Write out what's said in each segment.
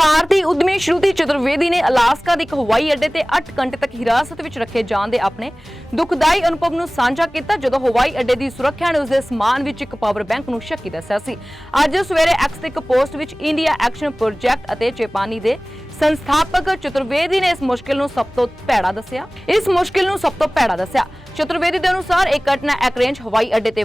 ਭਾਰਤੀ ਉਦਮੀ ਸ਼ਰੂਤੀ ਚਤੁਰਵੇਦੀ ਨੇ ਅਲਾਸਕਾ ਦੇ ਇੱਕ ਹਵਾਈ ਅੱਡੇ ਤੇ 8 ਘੰਟੇ ਤੱਕ ਹਿਰਾਸਤ ਵਿੱਚ ਰੱਖੇ ਜਾਣ ਦੇ ਆਪਣੇ ਦੁਖਦਾਈ ਅਨੁਭਵ ਨੂੰ ਸਾਂਝਾ ਕੀਤਾ, ਜਦੋਂ ਹਵਾਈ ਅੱਡੇ ਦੀ ਸੁਰੱਖਿਆ ਨੇ ਉਸਦੇ ਸਮਾਨ ਵਿੱਚ ਇੱਕ ਪਾਵਰ ਬੈਂਕ ਨੂੰ ਸ਼ੱਕੀ ਦੱਸਿਆ ਸੀ। ਅੱਜ ਸਵੇਰੇ ਐਕਸ ਤੇ ਇੱਕ ਪੋਸਟ ਵਿੱਚ ਇੰਡੀਆ ਐਕਸ਼ਨ ਪ੍ਰੋਜੈਕਟ ਅਤੇ ਚੇਪਾਨੀ ਦੇ ਸੰਸਥਾਪਕ ਚਤੁਰਵੇਦੀ ਨੇ ਇਸ ਮੁਸ਼ਕਿਲ ਨੂੰ ਸਭ ਤੋਂ ਭੈੜਾ ਦੱਸਿਆ। ਇਸ ਮੁਸ਼ਕਿਲ ਨੂੰ ਸਭ ਤੋਂ ਭੈੜਾ ਦੱਸਿਆ। ਚਤੁਰਵੇਦੀ ਦੇ ਅਨੁਸਾਰ ਇਹ ਘਟਨਾ ਐਕਰੇਂਜ ਹਵਾਈ ਅੱਡੇ ਤੇ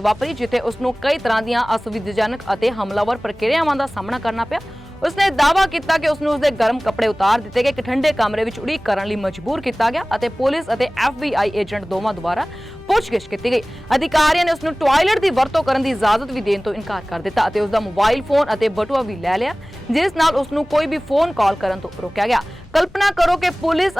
ਵਾਪਰੀ, ਜਿੱਥੇ ਉਸ ਨੂੰ ਕਈ ਤਰ੍ਹਾਂ ਦੀਆਂ ਅਸੁਵਿਧਾਜਨਕ ਅਤੇ ਹਮਲਾਵਰ ਪ੍ਰਕਿਰਿਆਵਾਂ ਦਾ ਸਾਹਮਣਾ ਕਰਨਾ ਪਿਆ। ਉਸਨੇ ਦਾਅਵਾ ਕੀਤਾ ਕਿ ਉਸ ਨੂੰ ਉਸਦੇ ਗਰਮ ਕੱਪੜੇ ਉਤਾਰ ਦਿੱਤੇ ਗਏ, ਇੱਕ ਠੰਡੇ ਕਮਰੇ ਵਿੱਚ ਉਡੀਕ ਕਰਨ ਲਈ ਮਜਬੂਰ ਕੀਤਾ ਗਿਆ ਅਤੇ ਪੁਲਿਸ ਅਤੇ FBI ਏਜੰਟ ਦੋਵਾਂ ਦੁਆਰਾ ਪੁੱਛਗਿੱਛ ਕੀਤੀ ਗਈ। ਅਧਿਕਾਰੀਆਂ ਨੇ ਉਸ ਨੂੰ ਟਾਇਲਟ ਦੀ ਵਰਤੋਂ ਕਰਨ ਦੀ ਇਜਾਜ਼ਤ ਵੀ ਦੇਣ ਤੋਂ ਇਨਕਾਰ ਕਰ ਦਿੱਤਾ ਅਤੇ ਉਸ ਦਾ ਮੋਬਾਈਲ ਫੋਨ ਅਤੇ ਬਟੂਆ ਵੀ ਲੈ ਲਿਆ, ਜਿਸ ਨਾਲ ਉਸ ਨੂੰ ਕੋਈ ਵੀ ਫੋਨ ਕਾਲ ਕਰਨ ਤੋਂ ਰੋਕਿਆ ਗਿਆ। ਕਲਪਨਾ ਕਰੋ ਕਿ ਪੁਲਿਸ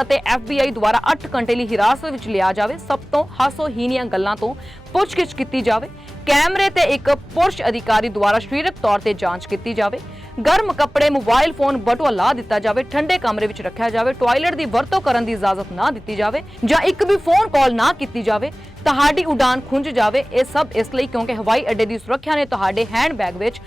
ਅਤੇ FBI ਦੁਆਰਾ 8 ਘੰਟੇ ਲਈ ਹਿਰਾਸਤ ਵਿੱਚ ਲਿਆ ਜਾਵੇ। ਸਭ ਤੋਂ ਹਾਸੋਹੀਣੀਆਂ ਗੱਲਾਂ ਤੋਂ ਪੁੱਛਗਿੱਛ ਕੀਤੀ ਜਾਵੇ। ਕੈਮਰੇ ਤੇ ਇੱਕ ਪੁਰਸ਼ ਅਧਿਕਾਰੀ ਦੁਆਰਾ ਸਰੀਰਕ ਤੌਰ ਤੇ ਜਾਂਚ ਕੀਤੀ ਜਾਵੇ। ਗਰਮ ਕੱਪੜੇ, ਮੋਬਾਈਲ ਫੋਨ ਬਟੂਆ ਲਾ ਦਿੱਤਾ ਜਾਵੇ। ਠੰਡੇ ਕਮਰੇ ਵਿੱਚ ਰੱਖਿਆ ਜਾਵੇ। ਟਾਇਲਟ ਦੀ ਵਰਤੋਂ ਕਰਨ ਦੀ ਇਜਾਜ਼ਤ ਨਾ ਦਿੱਤੀ ਜਾਵੇ ਜਾਂ ਇੱਕ ਵੀ ਫੋਨ ਕਾਲ ਨਾ ਕੀਤੀ ਜਾਵੇ। ਤੁਹਾਡੀ ਉਡਾਨ ਖੁੰਝ ਜਾਵੇ। ਇਹ ਸਭ ਇਸ ਲਈ ਕਿਉਂਕਿ ਹਵਾਈ ਅੱਡੇ ਦੀ ਸੁਰੱਖਿਆ ਨੇ ਤੁਹਾਡੇ ਹੈਂਡਬੈਗ ਵਿੱਚ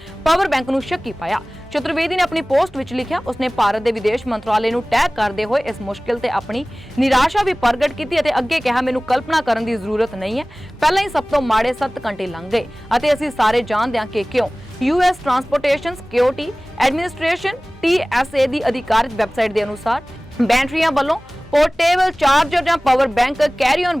ਪਾਵਰ ਬੈਂਕ ਨੂੰ ਸ਼ੱਕੀ ਪਾਇਆ। ਚਤੁਰਵੇਦੀ ਨੇ ਆਪਣੀ ਪੋਸਟ ਵਿੱਚ ਲਿਖਿਆ, ਉਸਨੇ ਭਾਰਤ ਦੇ ਵਿਦੇਸ਼ ਮੰਤਰਾਲੇ ਨੂੰ ਟੈਗ ਕਰਦੇ ਹੋਏ ਇਸ ਮੁਸ਼ਕਿਲ ਤੇ ਆਪਣੀ ਨਿਰਾਸ਼ਾ ਵੀ ਪ੍ਰਗਟ ਕੀਤੀ ਅਤੇ ਅੱਗੇ ਕਿਹਾ, ਮੈਨੂੰ ਕਲਪਨਾ ਕਰਨ ਦੀ ਜ਼ਰੂਰਤ ਨਹੀਂ ਹੈ। ਪਹਿਲਾਂ ਹੀ ਸਭ ਤੋਂ ਮਾੜੇ 7 ਘੰਟੇ ਲੰਘ ਗਏ। ਅਤੇ ਅਸੀਂ ਸਾਰੇ ਜਾਣਦੇ ਹਾਂ ਕਿ ਕਿਉਂ? US transportation security administration TSA ਦੀ ਅਧਿਕਾਰਿਤ ਵੈਬਸਾਈਟ ਦੇ ਅਨੁਸਾਰ ਬੈਟਰੀਆਂ ਵੱਲੋਂ ਪੋਰਟੇਬਲ ਚਾਰਜਰ ਜਾਂ power bank carry on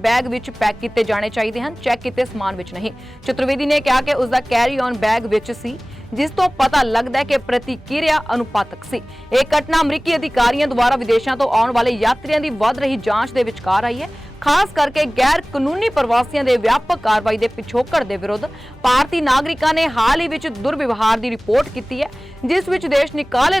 bag ਵਿੱਚ ਪੈਕ ਕੀਤੇ ਜਾਣੇ ਚਾਹੀਦੇ ਹਨ, ਚੈੱਕ ਕੀਤੇ ਸਮਾਨ ਵਿੱਚ ਨਹੀਂ। ਚਤੁਰਵੇਦੀ ਨੇ ਕਿਹਾ ਕਿ ਉਸ ਦਾ ਕੈਰੀ ਔਨ ਬੈਗ ਵਿੱਚ ਸੀ, ਜਿਸ ਤੋਂ ਪਤਾ ਲੱਗਦਾ ਹੈ ਕਿ ਪ੍ਰਤੀਕਿਰਿਆ ਅਨੁਪਾਤਕ ਸੀ। ਇਹ ਘਟਨਾ ਅਮਰੀਕੀ ਅਧਿਕਾਰੀਆਂ ਦੁਆਰਾ ਵਿਦੇਸ਼ਾਂ ਤੋਂ ਆਉਣ ਵਾਲੇ ਯਾਤਰੀਆਂ ਦੀ ਵੱਧ ਰਹੀ ਜਾਂਚ ਦੇ ਵਿਚਕਾਰ ਆਈ ਹੈ। ਖਾਸ ਕਰਕੇ ਗੈਰ ਕਾਨੂੰਨੀ ਪ੍ਰਵਾਸੀਆਂ ਦੇ ਵਿਆਪਕ ਕਾਰਵਾਈ ਦੇ ਪਿਛੋਕੜ ਦੇ ਵਿਰੁੱਧ ਭਾਰਤੀ ਨਾਗਰਿਕਾਂ ਨੇ ਹਾਲ ਹੀ ਵਿੱਚ ਦੁਰਵਿਵਹਾਰ ਦੀ ਰਿਪੋਰਟ ਕੀਤੀ ਹੈ, ਜਿਸ ਵਿੱਚ ਦੇਸ਼ ਨਿਕਾਲੇ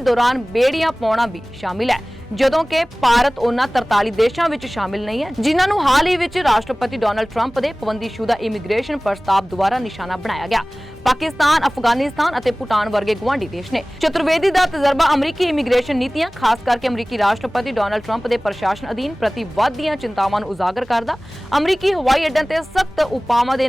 ਦੌਰਾਨ ਬੇੜੀਆਂ ਪਾਉਣਾ ਵੀ ਸ਼ਾਮਿਲ ਹੈ। ਜਦੋਂ ਕਿ ਭਾਰਤ ਉਹਨਾਂ 43 ਦੇਸ਼ਾਂ ਵਿੱਚ ਸ਼ਾਮਿਲ ਨਹੀਂ ਹੈ, ਜਿਨ੍ਹਾਂ ਨੂੰ ਹਾਲ ਹੀ ਵਿੱਚ ਰਾਸ਼ਟਰਪਤੀ ਡੋਨਲਡ ਟਰੰਪ ਦੇ ਪਾਬੰਦੀਸ਼ੁਦਾ ਇਮੀਗ੍ਰੇਸ਼ਨ ਪ੍ਰਸਤਾਵ ਦੁਆਰਾ ਨਿਸ਼ਾਨਾ ਬਣਾਇਆ ਗਿਆ। ਪਾਕਿਸਤਾਨ, ਅਫਗਾਨਿਸਤਾਨ ਅਤੇ ਭੂਟਾਨ ਵਰਗੇ ਗੁਆਂਢੀ ਦੇਸ਼ ਨੇ ਚਤੁਰਵੇਦੀ ਦਾ ਤਜਰਬਾ ਅਮਰੀਕੀ ਇਮੀਗ੍ਰੇਸ਼ਨ ਨੀਤੀਆਂ, ਖਾਸ ਕਰਕੇ ਅਮਰੀਕੀ ਰਾਸ਼ਟਰਪਤੀ ਡੋਨਲਡ ਟਰੰਪ ਦੇ ਪ੍ਰਸ਼ਾਸਨ ਅਧੀਨ ਪ੍ਰਤੀ ਵੱਧਦੀਆਂ ਚਿੰਤਾਵਾਂ ਨੂੰ ਉਜਾਗਰ ਉਜਾਗਰ ਕਰਦਾ। ਅਮਰੀਕੀ ਹਵਾਈ ਅੱਡਿਆਂ ਤੇ ਸਖਤ ਉਪਾਵਾਂ ਦੇ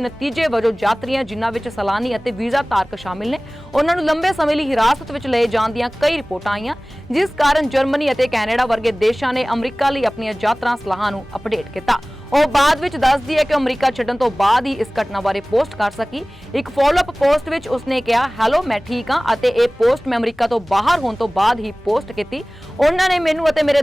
ਨਤੀਜੇ ਵਜੋਂ ਯਾਤਰੀਆਂ ਜਿਨ੍ਹਾਂ ਵਿੱਚ ਸਲਾਨੀ ਅਤੇ ਵੀਜ਼ਾ ਧਾਰਕ ਸ਼ਾਮਿਲ ਨੇ, ਉਹਨਾਂ ਨੂੰ ਲੰਬੇ ਸਮੇਂ ਲਈ ਹਿਰਾਸਤ ਵਿੱਚ ਲਏ ਜਾਣ ਦੀਆਂ ਕਈ ਰਿਪੋਰਟਾਂ ਆਈਆਂ, ਜਿਸ ਕਾਰਨ ਜਰਮਨੀ ਅਤੇ ਕੈਨੇਡਾ ਵਰਗੇ ਦੇਸ਼ਾਂ ਨੇ ਅਮਰੀਕਾ ਲਈ ਆਪਣੀਆਂ ਯਾਤਰਾ ਸਲਾਹਾਂ ਨੂੰ ਅਪਡੇਟ ਕੀਤਾ। ਉਹ ਬਾਅਦ ਵਿੱਚ ਦੱਸਦੀ ਹੈ ਕਿ ਅਮਰੀਕਾ ਛੱਡਣ ਤੋਂ ਬਾਅਦ ਹੀ ਇਸ ਘਟਨਾ ਬਾਰੇ ਪੋਸਟ ਕਰ ਸਕੀ। ਇੱਕ ਫਾਲੋਅਪ ਪੋਸਟ ਵਿੱਚ ਉਸਨੇ ਕਿਹਾ ਹੈਲੋ ਮੈਂ ਠੀਕ ਹਾਂ ਅਤੇ ਇਹ ਪੋਸਟ ਮੈਂ ਅਮਰੀਕਾ ਤੋਂ ਬਾਹਰ ਹੋਣ ਤੋਂ ਬਾਅਦ ਹੀ ਪੋਸਟ ਕੀਤੀ। ਉਹਨਾਂ ਨੇ ਮੈਨੂੰ ਅਤੇ ਮੇਰੇ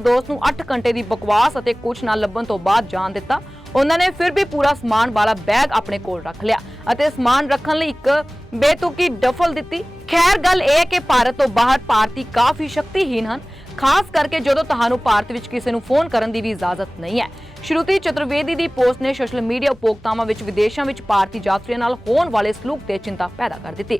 ਦੋਸਤ ਨੂੰ 8 ਘੰਟੇ ਦੀ ਬਕਵਾਸ ਅਤੇ ਕੁਝ ਨਾ ਲੱਭਣ ਤੋਂ ਬਾਅਦ ਜਾਣ ਦਿੱਤਾ। ਉਹਨਾਂ ਨੇ ਫਿਰ ਵੀ ਪੂਰਾ ਸਮਾਨ ਵਾਲਾ ਬੈਗ ਆਪਣੇ ਕੋਲ ਰੱਖ ਲਿਆ ਅਤੇ ਸਮਾਨ ਰੱਖਣ ਲਈ ਇੱਕ ਬੇਤੁਕੀ ਡਫਲ ਦਿੱਤੀ। ਖੈਰ, ਗੱਲ ਇਹ ਹੈ ਕਿ ਭਾਰਤ ਤੋਂ ਬਾਹਰ ਭਾਰਤੀ ਕਾਫੀ ਸ਼ਕਤੀਹੀਨ ਹਨ। ਖਾਸ ਕਰਕੇ ਜਦੋਂ ਤੁਹਾਨੂੰ ਭਾਰਤ ਵਿੱਚ ਕਿਸੇ ਨੂੰ ਫੋਨ ਕਰਨ ਦੀ ਵੀ ਇਜਾਜ਼ਤ ਨਹੀਂ ਹੈ। ਸ਼੍ਰੁਤੀ ਚਤੁਰਵੇਦੀ ਦੀ ਪੋਸਟ ਨੇ ਸੋਸ਼ਲ ਮੀਡੀਆ ਉਪਭੋਗਤਾਵਾਂ ਵਿੱਚ ਵਿਦੇਸ਼ਾਂ ਵਿੱਚ ਭਾਰਤੀ ਯਾਤਰੀਆਂ ਨਾਲ ਹੋਣ ਵਾਲੇ ਸਲੂਕ ਤੇ ਚਿੰਤਾ ਪੈਦਾ ਕਰ ਦਿੱਤੀ।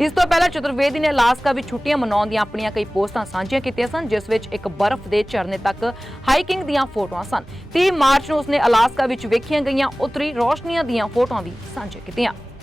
ਇਸ ਤੋਂ ਪਹਿਲਾਂ ਚਤੁਰਵੇਦੀ ਨੇ ਅਲਾਸਕਾ ਵਿੱਚ ਛੁੱਟੀਆਂ ਮਨਾਉਣ ਦੀਆਂ ਆਪਣੀਆਂ ਕਈ ਪੋਸਟਾਂ ਸਾਂਝੀਆਂ ਕੀਤੀਆਂ ਸਨ, ਜਿਸ ਵਿੱਚ ਇੱਕ ਬਰਫ਼ ਦੇ ਝਰਨੇ ਤੱਕ ਹਾਈਕਿੰਗ ਦੀਆਂ ਫੋਟੋਆਂ ਸਨ। 30 ਮਾਰਚ ਨੂੰ ਉਸਨੇ ਅਲਾਸਕਾ ਵਿੱਚ ਵੇਖੀਆਂ ਗਈਆਂ ਉੱਤਰੀ ਰੋਸ਼ਨੀਆਂ ਦੀਆਂ ਫੋਟੋਆਂ ਵੀ ਸਾਂਝੀਆਂ ਕੀਤੀਆਂ।